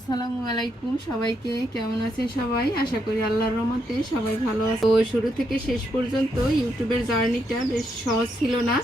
আসসালামু আলাইকুম সবাইকে। কেমন আছে সবাই? আশা করি আল্লাহর রহমতে সবাই ভালো আছে তো শুরু থেকে শেষ পর্যন্ত ইউটিউবের জার্নিটা বেশ সহজ ছিল না।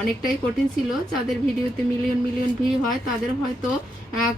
অনেকটাই কঠিন ছিল। যাদের ভিডিওতে মিলিয়ন মিলিয়ন ভিউ হয়, তাদের হয়তো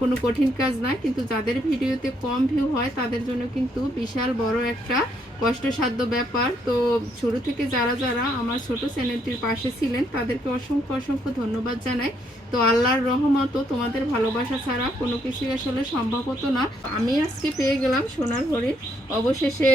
কোনো কঠিন কাজ না, কিন্তু যাদের ভিডিওতে কম ভিউ হয়, তাদের জন্য কিন্তু বিশাল বড় একটা কষ্টসাধ্য ব্যাপার। তো শুরু থেকে যারা যারা আমার ছোট চ্যানেলটির পাশে ছিলেন, তাদেরকে অসংখ্য অসংখ্য ধন্যবাদ জানাই। তো আল্লাহর রহমত, তোমাদের ভালোবাসা ছাড়া কোনো কিছুই আসলে সম্ভব হতো না। আমি আজকে পেয়ে গেলাম সোনার হরিণ। অবশেষে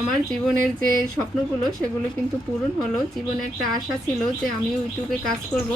আমার জীবনের যে স্বপ্নগুলো, সেগুলো কিন্তু পূরণ হলো। জীবনে একটা আশা ছিল যে আমি ইউটিউবে কাজ করব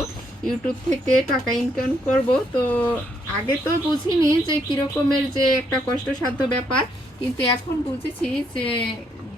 ইউটিউব থেকে টাকা ইনকাম করব। তো আগে তো বুঝিনি যে কীরকমের যে একটা কষ্টসাধ্য ব্যাপার, কিন্তু এখন বুঝেছি যে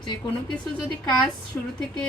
যে কোনো কিছু যদি কাজ শুরু থেকে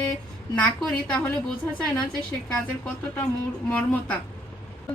না করি, তাহলে বোঝা যায় না যে সে কাজের কতটা মর্মতা।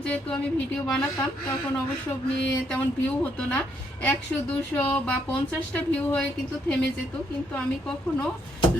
যেহেতু আমি ভিডিও বানাতাম, তখন অবশ্য তেমন ভিউ হতো না। একশো, দুশো বা পঞ্চাশটা ভিউ হয়ে কিন্তু থেমে যেত। কিন্তু আমি কখনো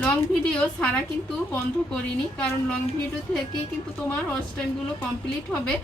লং ভিডিও ছাড়া কিন্তু বন্ধ করিনি। কারণ লং ভিডিও থেকেই কিন্তু তোমার ওয়াচ টাইমগুলো কমপ্লিট হবে।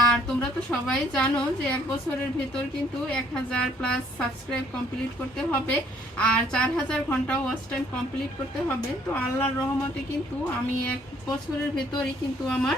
আর তোমরা তো সবাই জানো যে এক বছরের ভেতর কিন্তু এক হাজার প্লাস সাবস্ক্রাইব কমপ্লিট করতে হবে। আর চার হাজার ঘণ্টা ওয়াচ টাইম কমপ্লিট করতে হবে। তো আল্লাহর রহমতে কিন্তু আমি এক বছরের ভেতরই কিন্তু আমার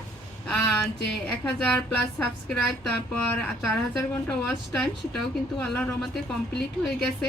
যে এক হাজার প্লাস সাবস্ক্রাইব তারপর চার হাজার ঘণ্টা ওয়াচ টাইম সেটাও কিন্তু আল্লাহর রহমতে কমপ্লিট হয়ে গেছে।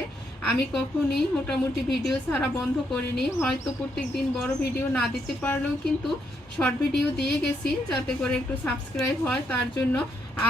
আমি কখনই মোটামুটি ভিডিও ছাড়া বন্ধ করিনি। হয়তো প্রত্যেক দিন বড় ভিডিও না দিতে পারলেও কিন্তু শর্ট ভিডিও দিয়ে গেছি, যাতে করে একটু সাবস্ক্রাইব হয় তার জন্য।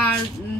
আর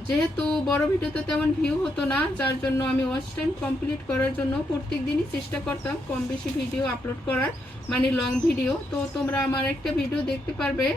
যেহেতু বড় ভিডিওতে তেমন ভিউ হতো না, যার জন্য আমি ওয়াচ টাইম কমপ্লিট করার জন্য প্রত্যেক দিনই চেষ্টা করতাম কম বেশি ভিডিও আপলোড করার মানে লং ভিডিও তো তোমরা আমার একটা ভিডিও দেখতে পারবে।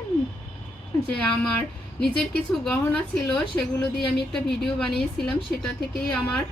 যে আমার নিজের কিছু গহনা ছিল, সেগুলো দিয়ে আমি একটা ভিডিও বানিয়েছিলাম। সেটা থেকেই আমার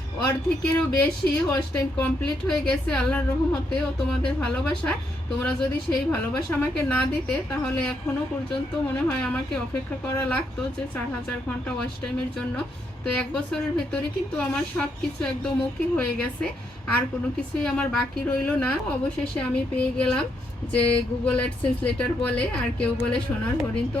অর্ধেকেরও বেশি ওয়াচ টাইম কমপ্লিট হয়ে গেছে। আল্লাহর রহমতে ও তোমাদের ভালোবাসা তোমরা যদি সেই ভালোবাসা আমাকে না দিতে, তাহলে এখনও পর্যন্ত মনে হয় আমাকে অপেক্ষা করা লাগতো যে চার হাজার ঘণ্টা ওয়াচ টাইমের জন্য। তো এক বছরের ভেতরে কিন্তু আমার সব কিছু একদম ওকে হয়ে গেছে। আর কোনো কিছুই আমার বাকি রইল না। অবশেষে আমি পেয়ে গেলাম যে গুগল অ্যাডসেন্স লেটার বলে, আর কেউ বলে, সোনার হরিণ, তো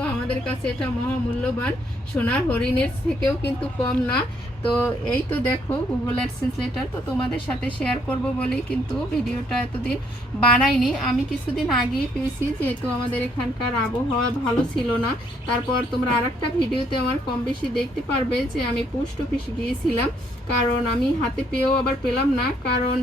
আমাদের কাছে এটা মহামূল্যবান সোনার হরিণের থেকেও কিন্তু কম না। তো এই তো দেখো গুগল অ্যাডসেন্স লেটার তো তোমাদের সাথে শেয়ার করব বলেই কিন্তু ভিডিওটা এতদিন বানাইনি। আমি কিছুদিন আগেই পেয়েছি, যেহেতু আমাদের এখানকার আবহাওয়া ভালো ছিল না। তারপর তোমরা আর একটা ভিডিওতে আমার কম বেশি দেখতে পারবে যে আমি পোস্ট অফিস গিয়েছিলাম, কারণ আমি হাতে পেয়েও আবার পেলাম না, কারণ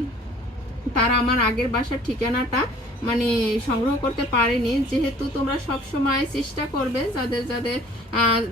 তারা আমার আগের বাসার ঠিকানাটা মানে সংগ্রহ করতে পারেনি। যেহেতু তোমরা সব সময় চেষ্টা করবে, যাদের যাদের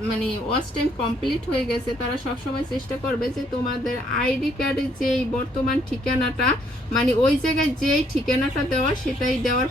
মানে ওয়াচ টাইম কমপ্লিট হয়ে গেছে, তারা সব সময় চেষ্টা করবে যে তোমাদের আইডি কার্ডের যেই বর্তমান ঠিকানাটা মানে ওই জায়গায় যেই ঠিকানাটা দেওয়া, সেটাই দেওয়ার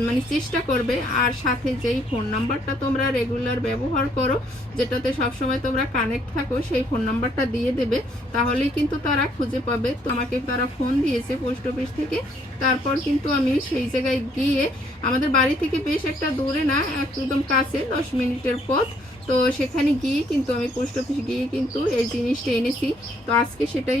মানে চেষ্টা করবে। আর সাথে যেই ফোন নাম্বারটা তোমরা রেগুলার ব্যবহার করো, যেটাতে সবসময় তোমরা কানেক্ট থাকো, সেই ফোন নাম্বারটা দিয়ে দেবে। তাহলেই কিন্তু তারা খুঁজে পাবে। তো আমাকে তারা ফোন দিয়েছে পোস্ট অফিস থেকে। তারপর কিন্তু আমি সেই জায়গায় গিয়ে আমাদের বাড়ি থেকে বেশ একটা দূরে না, একদম কাছে, দশ মিনিটের পথ। তো সেখানে গিয়ে কিন্তু আমি পোস্ট অফিস গিয়ে কিন্তু এই জিনিসটা এনেছি। তো আজকে সেটাই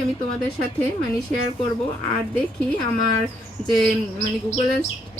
আমি তোমাদের সাথে মানে শেয়ার করব। আর দেখি আমার যে মানে গুগল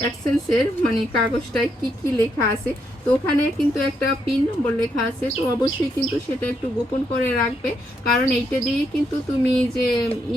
অ্যাডসেন্সের মানে কাগজটায় কি কি লেখা আছে, তো ওখানে কিন্তু একটা পিন নম্বর লেখা আছে, তো অবশ্যই কিন্তু সেটা একটু গোপন করে রাখবে। কারণ এইটা দিয়ে কিন্তু তুমি যে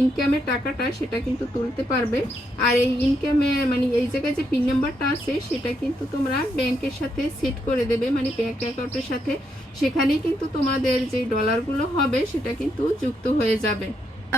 ইনকামের টাকাটা সেটা কিন্তু তুলতে পারবে। আর এই ইনকামে মানে এই জায়গায় যে পিন নাম্বারটা আছে, সেটা কিন্তু তোমরা ব্যাংকের সাথে সেট করে দেবে মানে ব্যাংক অ্যাকাউন্টের সাথে। সেখানেই কিন্তু তোমাদের যে ডলারগুলো হবে, সেটা কিন্তু যুক্ত হয়ে যাবে।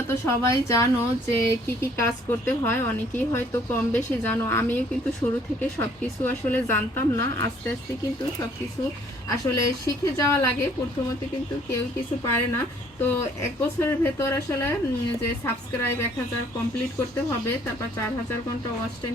তো সবাই জানো যে কি কি কাজ করতে হয়, অনেকেই হয়তো কম বেশি জানো। আমিও কিন্তু শুরু থেকে সবকিছু আসলে জানতাম না। আস্তে আস্তে কিন্তু সবকিছু আসলে শিখে যাওয়া লাগে। প্রথমত কিন্তু কেউ কিছু পারে না। তো এক বছরের ভেতর আসলে যে সাবস্ক্রাইব এক হাজার কমপ্লিট করতে হবে, তারপর চার হাজার ঘণ্টা ওয়াচ টাইম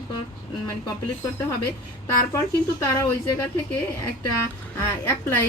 মানে কমপ্লিট করতে হবে। তারপর কিন্তু তারা ওই জায়গা থেকে একটা অ্যাপ্লাই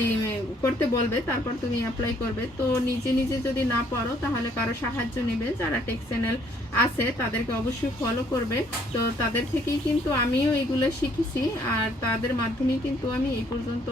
করতে বলবে। তারপর তুমি অ্যাপ্লাই করবে। তো নিজে নিজে যদি না পারো, তাহলে কারও সাহায্য নেবে। যারা টেক চ্যানেল আছে, তাদেরকে অবশ্যই ফলো করবে। তো তাদের থেকেই কিন্তু আমিও এগুলো শিখেছি। আর তাদের মাধ্যমেই কিন্তু আমি এই পর্যন্ত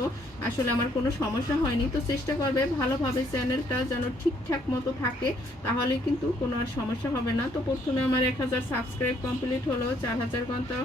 আসলে আসলে আমার কোনো সমস্যা হয়নি। তো চেষ্টা করবে ভালোভাবে চ্যানেলটা যেন ঠিকঠাক মতো থাকে, তাহলে কিন্তু কোনো আর সমস্যা হবে না। তো প্রথমে আমার এক হাজার সাবস্ক্রাইব কমপ্লিট হলো, চার হাজার ঘণ্টা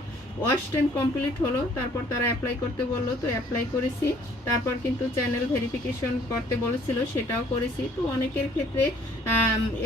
ওয়াশ টাইম কমপ্লিট হলো, তারপর তারা অ্যাপ্লাই করতে বলল, তো অ্যাপ্লাই করেছি। তারপর কিন্তু চ্যানেল ভেরিফিকেশন করতে বলেছিল, সেটাও করেছি। তো অনেকের ক্ষেত্রে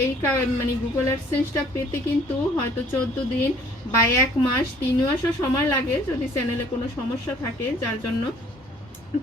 এই মানে গুগল অ্যাডসেন্সটা পেতে কিন্তু হয়তো চোদ্দ দিন বা এক মাস, তিন মাসও সময় লাগে যদি চ্যানেলে কোনো সমস্যা থাকে, যার জন্য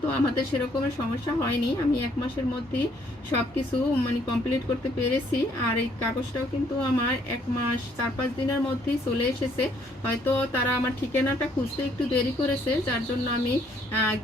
তো আমাদের সেরকমের সমস্যা হয়নি। আমি এক মাসের মধ্যেই সব কিছু মানে কমপ্লিট করতে পেরেছি। আর এই কাগজটাও কিন্তু আমার এক মাস, চার পাঁচ দিনের মধ্যেই চলে এসেছে। হয়তো তারা আমার ঠিকানাটা খুঁজতে একটু দেরি করেছে, যার জন্য আমি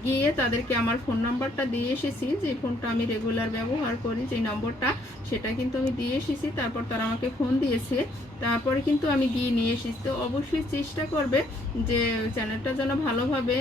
গিয়ে তাদেরকে আমার ফোন নাম্বারটা দিয়ে এসেছি। যে ফোনটা আমি রেগুলার ব্যবহার করি, যে নম্বরটা, সেটা কিন্তু আমি দিয়ে এসেছি। তারপর তারা আমাকে ফোন দিয়েছে। তারপরে কিন্তু আমি গিয়ে নিয়ে এসেছি। তো অবশ্যই চেষ্টা করবে যে চ্যানেলটা যেন ভালোভাবে,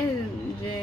যে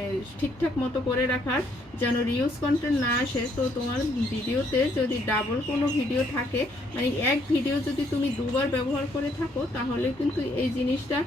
ঠিকঠাক মতো করে রাখার যেন রিউজ কন্টেন্ট না আসে, তো তোমার ভিডিওতে যদি ডাবল কোনো ভিডিও থাকে মানে এক ভিডিও যদি তুমি দুবার ব্যবহার করে থাকো, তাহলে কিন্তু এই জিনিসটা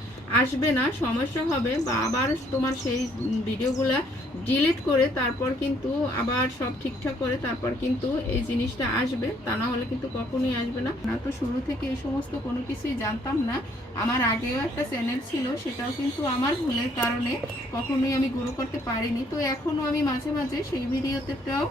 আসবে না, সমস্যা হবে। বা আবার তোমার সেই ভিডিওগুলা ডিলিট করে তারপর কিন্তু আবার সব ঠিকঠাক করে, তারপর কিন্তু এই জিনিসটা আসবে। তা না হলে কিন্তু কখনোই আসবে না। না তো শুরু থেকে এই সমস্ত কোনো কিছুই জানতাম না। আমার আগেও একটা চ্যানেল ছিল, সেটাও কিন্তু আমার ভুলের কারণে কখনোই আমি গ্রো করতে পারিনি। তো এখনও আমি মাঝে মাঝে সেই ভিডিওতেটাও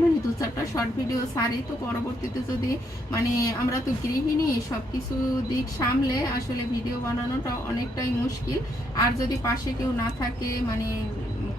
মানে দু চারটা শর্ট ভিডিও সারি তো পরবর্তীতে যদি মানে আমরা তো গৃহিণী সব কিছু দিক সামলে আসলে ভিডিও বানানোটা অনেকটাই মুশকিল। আর যদি পাশে কেউ না থাকে মানে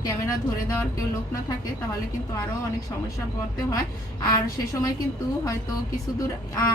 ক্যামেরা ধরে দেওয়ার কেউ লোক না থাকে, তাহলে কিন্তু আরও অনেক সমস্যা পড়তে হয়। আর সে সময় কিন্তু হয়তো কিছু দূর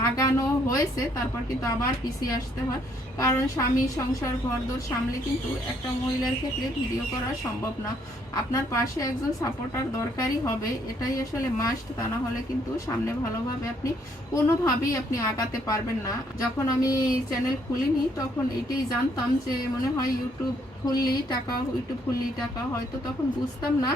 আগানো হয়েছে, তারপর কিন্তু আবার পিছিয়ে আসতে হয়। কারণ স্বামী সংসার ঘরদোর সামলে কিন্তু একটা মহিলার ক্ষেত্রে ভিডিও করা সম্ভব না। আপনার পাশে একজন সাপোর্টার দরকারই হবে, এটাই আসলে মাস্ট তা না হলে কিন্তু সামনে ভালোভাবে আপনি কোনোভাবেই আপনি আগাতে পারবেন না। যখন আমি চ্যানেল খুলিনি, তখন এটাই জানতাম যে মনে হয় ইউটিউব খুললেই টাকা, একটু খুললেই টাকা হয়তো তখন বুঝতাম না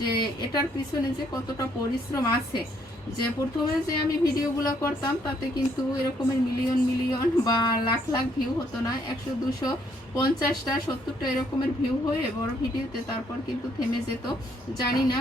যে এটার পিছনে যে কতটা পরিশ্রম আছে। যে প্রথমে যে আমি ভিডিওগুলো করতাম, তাতে কিন্তু এরকমের মিলিয়ন মিলিয়ন বা লাখ লাখ ভিউ হতো না। একশো, দুশো, পঞ্চাশটা, সত্তরটা এরকমের ভিউ হয়ে বড় ভিডিওতে তারপর কিন্তু থেমে যেত। জানি না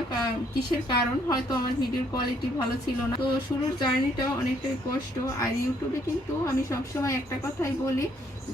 কিসের কারণ, হয়তো আমার ভিডিওর কোয়ালিটি ভালো ছিল না। তো শুরুর জার্নিটা অনেকটাই কষ্ট। আর ইউটিউবে কিন্তু আমি সবসময় একটা কথাই বলি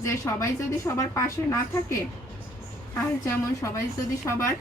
যে সবাই যদি সবার পাশে না থাকে আর যেমন সবাই যদি সবার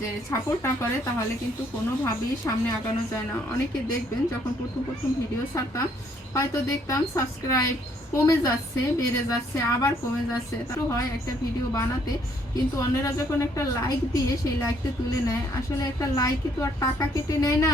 যে সাপোর্ট না করে, তাহলে কিন্তু কোনোভাবেই সামনে আগানো যায় না। অনেকে দেখবেন যখন প্রথম প্রথম ভিডিও ছাড়তাম, হয়তো দেখতাম সাবস্ক্রাইব কমে যাচ্ছে, বেড়ে যাচ্ছে, আবার কমে যাচ্ছে। তো হয় একটা ভিডিও বানাতে, কিন্তু অন্যরা যখন একটা লাইক দিয়ে সেই লাইকটা তুলে নেয়, আসলে একটা লাইকে তো আর টাকা কেটে নেয় না।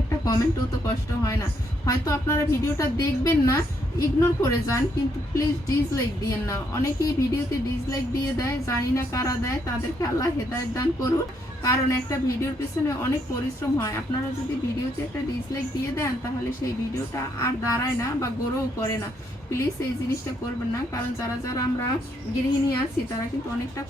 একটা কমেন্টও তো কষ্ট হয় না। হয়তো আপনারা ভিডিওটা দেখবেন না ইগনোর করে যান, কিন্তু প্লিজ ডিসলাইক দিয়েন না অনেকেই ভিডিওতে ডিসলাইক দিয়ে দেয়, জানি না কারা দেয়, তাদেরকে আল্লাহ হেদায়ত দান করুন। কারণ একটা ভিডিওর পেছনে অনেক পরিশ্রম হয়। আপনারা যদি ভিডিওতে একটা ডিসলাইক দিয়ে দেন, তাহলে সেই ভিডিওটা আর দাঁড়ায় না বা গ্রোও করে না। প্লিজ এই জিনিসটা করবেন না, কারণ যারা যারা আমরা গৃহিণী আছি, তারা কিন্তু অনেকটা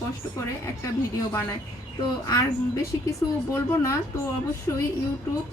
কষ্ট করে একটা ভিডিও বানায়। তো আর বেশি কিছু বলব না। তো অবশ্যই ইউটিউব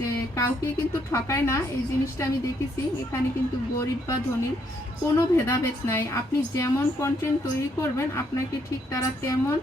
যে কাউকে কিন্তু ঠকায় না, এই জিনিসটা আমি দেখেছি। এখানে কিন্তু গরিব বা ধনীর কোনো ভেদাভেদ নাই। আপনি যেমন কন্টেন্ট তৈরি করবেন, আপনাকে ঠিক তারা তেমন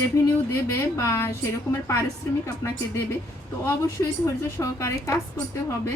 রেভিনিউ দেবে বা সেরকমের পারিশ্রমিক আপনাকে দেবে। তো অবশ্যই ধৈর্য সহকারে কাজ করতে হবে।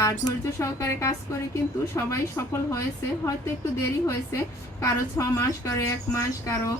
আর ধৈর্য সহকারে কাজ করে কিন্তু সবাই সফল হয়েছে। হয়তো একটু দেরি হয়েছে, কারও ছ মাস, কারও এক মাস, কারও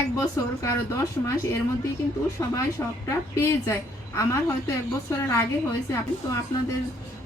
এক বছর, কারও দশ মাস, এর মধ্যেই কিন্তু সবাই সবটা পেয়ে যায়। আমার হয়তো এক বছরের আগে হয়েছে, আপনি তো আপনাদের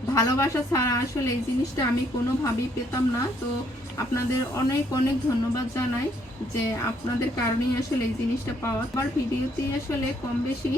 ভালোবাসা ছাড়া আসলে এই জিনিসটা আমি কোনোভাবেই পেতাম না। তো আপনাদের অনেক অনেক ধন্যবাদ জানাই। যে আপনাদের কারণেই আসলে এই জিনিসটা পাওয়া। আমার ভিডিওতে আসলে কম বেশি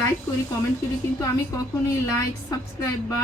লাইক করি কমেন্ট করি, কিন্তু আমি কখনোই লাইক সাবস্ক্রাইব বা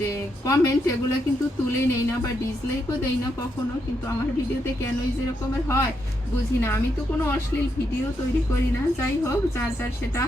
যে কমেন্ট এগুলো কিন্তু তুলে নেই না বা ডিসলাইকও দেই না কখনো। কিন্তু আমার ভিডিওতে কেনই যেরকমের হয়, বুঝি না। আমি তো কোনো অশ্লীল ভিডিও তৈরি করি না। যাই হোক, যার যার সেটা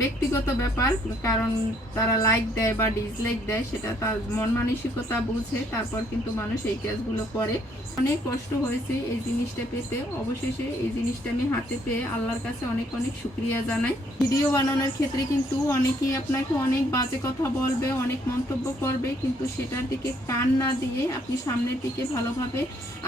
ব্যক্তিগত ব্যাপার। কারণ তারা লাইক দেয় বা ডিসলাইক দেয়, সেটা তার মন মানসিকতা বুঝে। তারপর কিন্তু মানুষ এই কাজগুলো করে। অনেক কষ্ট হয়েছে। এই জিনিসটা পেতে, অবশেষে এই জিনিসটা আমি হাতে পেয়ে আল্লাহর কাছে অনেক অনেক শুক্রিয়া জানাই। ভিডিও বানানোর ক্ষেত্রে কিন্তু অনেকেই আপনাকে অনেক বাজে কথা বলবে, অনেক মন্তব্য করবে, কিন্তু সেটার দিকে কান না দিয়ে আপনি সামনের দিকে ভালোভাবে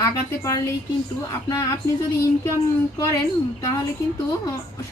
আগাতে পারলেই কিন্তু আপনার আপনি যদি ইনকাম করেন, তাহলে কিন্তু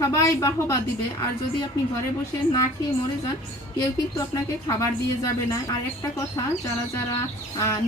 সবাই বাহবা দিবে। আর যদি আপনি ঘরে বসে না খেয়ে মরে যান, কেউ কিন্তু আপনাকে খাবার দিয়ে যাবে না। আর একটা কথা, যারা যারা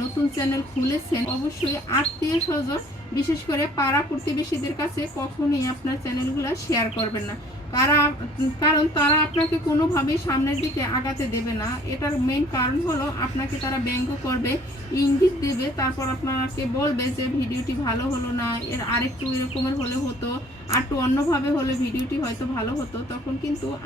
নতুন চ্যানেল খুলেছেন, অবশ্যই আত্মীয় স্বজন বিশেষ করে পাড়া প্রতিবেশীদের কাছে কখনোই আপনার চ্যানেলগুলো শেয়ার করবেন না। কারা, কারণ তারা আপনাকে কোনোভাবেই সামনের দিকে আগাতে দেবে না। এটার মেন কারণ হলো আপনাকে তারা ব্যঙ্গ করবে, ইঙ্গিত দেবে, তারপর আপনাকে বলবে যে ভিডিওটি ভালো হলো না, এর আরেকটু এরকমের হলে হতো, আর একটু অন্যভাবে হলে ভিডিওটি হয়তো ভালো হতো, তখন কিন্তু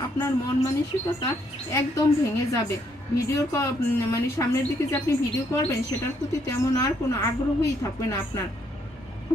আপনার মন মানসিকতা একদম ভেঙে যাবে। ভিডিওর ক- মানে সামনের দিকে যে আপনি ভিডিও করবেন, সেটার প্রতি তেমন আর কোনো আগ্রহই থাকবে না আপনার।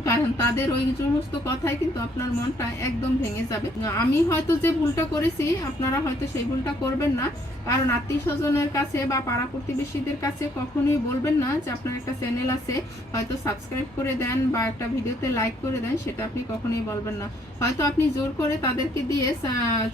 কারণ তাদের ওই সমস্ত কথাই কিন্তু আপনার মনটা একদম ভেঙে যাবে। আমি হয়তো যে ভুলটা করেছি, আপনারা হয়তো সেই ভুলটা করবেন না। কারণ আত্মীয় স্বজনের কাছে বা পাড়া প্রতিবেশীদের কাছে কখনোই বলবেন না যে আপনার একটা চ্যানেল আছে, হয়তো সাবস্ক্রাইব করে দেন বা একটা ভিডিওতে লাইক করে দেন, সেটা আপনি কখনোই বলবেন না। হয়তো আপনি জোর করে তাদেরকে দিয়ে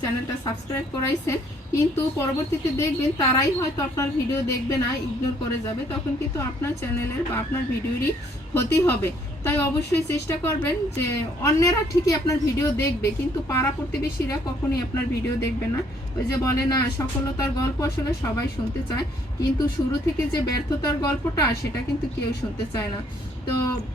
চ্যানেলটা সাবস্ক্রাইব করাইছেন, কিন্তু পরবর্তীতে দেখবেন তারাই হয়তো আপনার ভিডিও দেখবে না ইগনোর করে যাবে, তখন কিন্তু আপনার চ্যানেলের বা আপনার ভিডিওরই ক্ষতি হবে। তাই অবশ্যই চেষ্টা করবেন যে অন্যেরা ঠিকই আপনার ভিডিও দেখবে, কিন্তু পাড়া প্রতিবেশীরা কখনোই আপনার ভিডিও দেখবে না। ওই যে বলে না, সফলতার গল্প আসলে সবাই শুনতে চায়, কিন্তু শুরু থেকে যে ব্যর্থতার গল্পটা, সেটা কিন্তু কেউ শুনতে চায় না। তো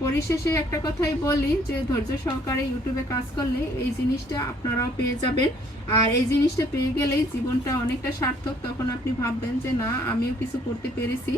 পরিশেষে একটা কথাই বলি যে, ধৈর্য সহকারে ইউটিউবে কাজ করলে এই জিনিসটা আপনারাও পেয়ে যাবেন। আর এই জিনিসটা পেয়ে গেলেই জীবনটা অনেকটা সার্থক। তখন আপনি ভাববেন যে, না, আমিও কিছু করতে পেরেছি,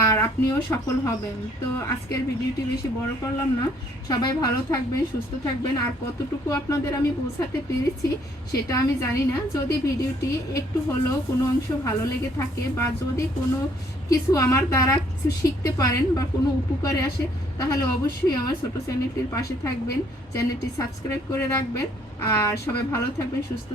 আর আপনিও সফল হবেন। তো আজকের ভিডিওটি বেশি বড় করলাম না। সবাই ভালো থাকবেন, সুস্থ থাকবেন। আর কতটুকু আপনাদের আমি বোঝাতে পেরেছি সেটা আমি জানি না। যদি ভিডিওটি একটু হলেও কোনো অংশ ভালো লেগে থাকে বা যদি কোনো কিছু আমার দ্বারা কিছু শিখতে পারেন বা কোনো উপকারে আসে, তাহলে অবশ্যই আমার ছোট চ্যানেলটির পাশে থাকবেন। চ্যানেলটি সাবস্ক্রাইব করে রাখবেন। আর সবাই ভালো থাকবেন, সুস্থ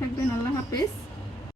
থাকবেন। আল্লাহ হাফেজ।